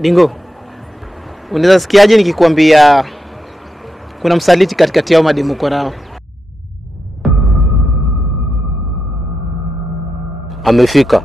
Dingo, unaweza sikiaje nikikwambia kuna msaliti katikati yao mademu uko nao? Amefika.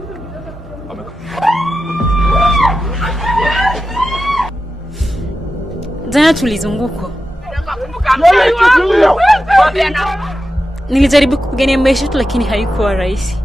Jana tulizungukwa, nilijaribu kupigania maisha yetu, lakini haikuwa rahisi.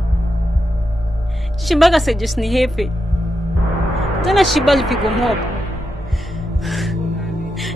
Shimbaga sejus ni hepe tena, Shiba alipigwa mob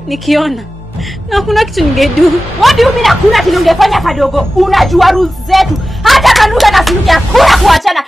nikiona na kuna kitu ningedu. What do you mean hakuna kile ungefanya Kadogo? Unajua rules zetu. Hata Kanuga na Sinuki hakuna kuachana.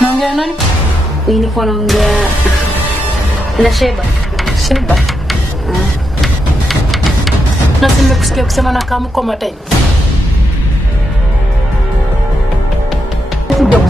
Naongea nani? Nilikuwa naongea na Sheba. Sheba. Na simekusikia kusema na kamu kwa matai.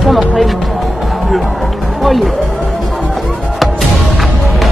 Sija kusema kwa hiyo. Pole.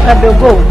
Kadogo.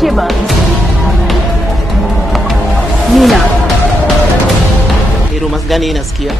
Sheba. Nina. Ni rumors gani hii nasikia?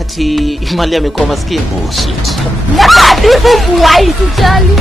Ati Mali amekuwa maskini. Bullshit. Hadithi kuwai sijali.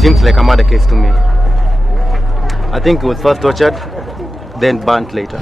Seems like a murder case to me. I think it was first tortured, then burnt later.